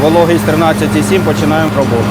Вологість 13,7, починаємо роботу.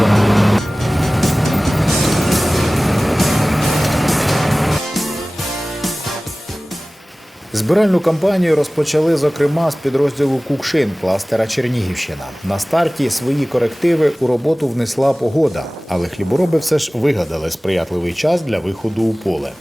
Збиральну кампанію розпочали, зокрема, з підрозділу Кукшин кластера Чернігівщина. На старті свої корективи у роботу внесла погода, але хлібороби все ж вигадали сприятливий час для виходу у поле.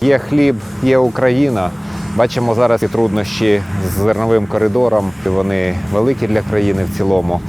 Є хліб, є Україна. Бачимо зараз і труднощі з зерновим коридором. Вони великі для країни в цілому.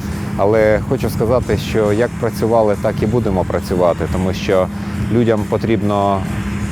Але хочу сказати, що як працювали, так і будемо працювати, тому що людям потрібно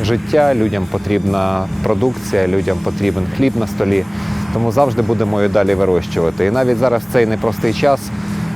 життя, людям потрібна продукція, людям потрібен хліб на столі. Тому завжди будемо і далі вирощувати. І навіть зараз цей непростий час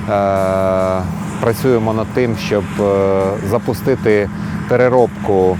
е- працюємо над тим, щоб е, запустити переробку,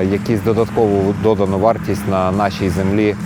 е, якусь додаткову додану вартість на нашій землі.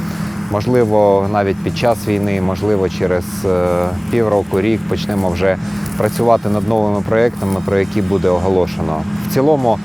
Можливо, навіть під час війни, можливо, через е, півроку, рік почнемо вже працювати над новими проєктами, про які буде оголошено. В цілому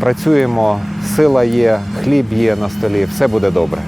працюємо, сила є, хліб є на столі, все буде добре.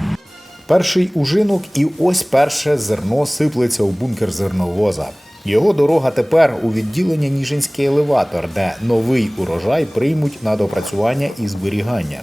Перший ужинок, і ось перше зерно сиплеться у бункер зерновоза. Його дорога тепер у відділення Ніжинський елеватор, де новий урожай приймуть на допрацювання і зберігання.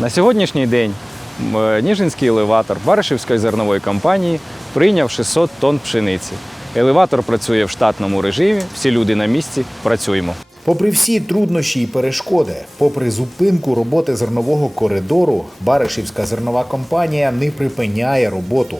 На сьогоднішній день Ніжинський елеватор Баришівської зернової компанії прийняв 600 тонн пшениці. Елеватор працює в штатному режимі, всі люди на місці, працюємо. Попри всі труднощі і перешкоди, попри зупинку роботи зернового коридору, Баришівська зернова компанія не припиняє роботу.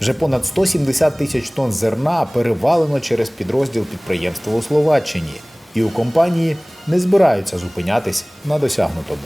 Вже понад 170 тисяч тонн зерна перевалено через підрозділ підприємства у Словаччині, і у компанії не збираються зупинятись на досягнутому.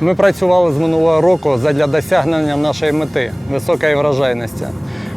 Ми працювали з минулого року задля досягнення нашої мети високої врожайності.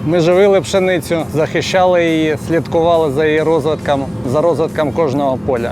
Ми живили пшеницю, захищали її, слідкували за її розвитком, за розвитком кожного поля.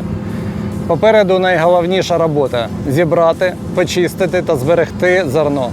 Попереду найголовніша робота зібрати, почистити та зберегти зерно.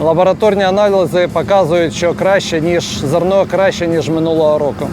Лабораторні аналізи показують, що краще, ніж зерно краще, ніж минулого року.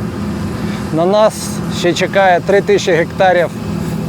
На нас ще чекає 3 тисячі гектарів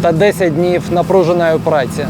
та 10 днів напруженої праці.